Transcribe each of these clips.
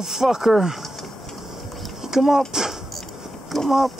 Oh, fucker. Come up. Come up.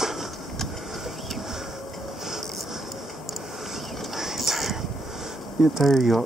Get there you go.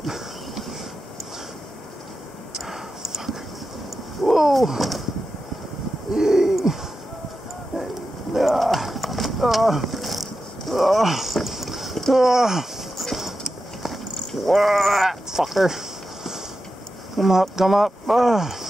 Whoa. Yay. Ah. Ah. Ah. Ah. Fucker. Come up, come up. Ah.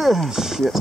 Shit.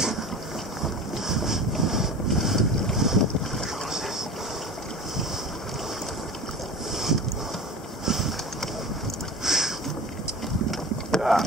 Ah.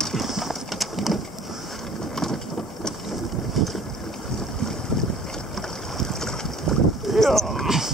Yeah.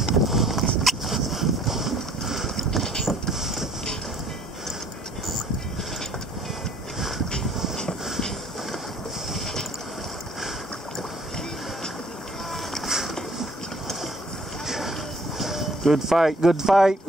Good fight, good fight.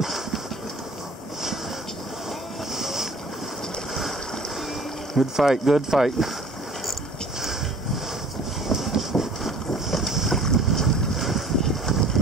Good fight, good fight.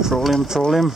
Troll him, troll him.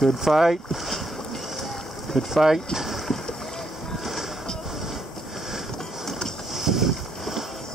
Good fight. Good fight.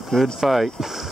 Good fight.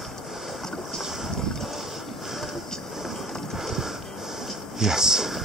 Yes.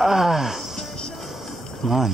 Ah. Come on.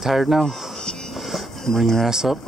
Tired now? Bring your ass up.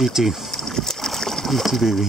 GT baby.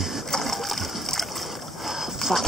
Fuck.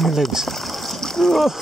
Your legs. Ugh.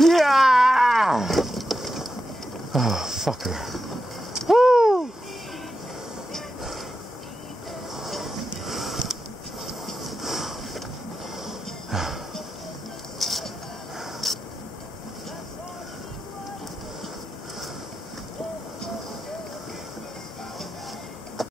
Yeah! Oh, fucker.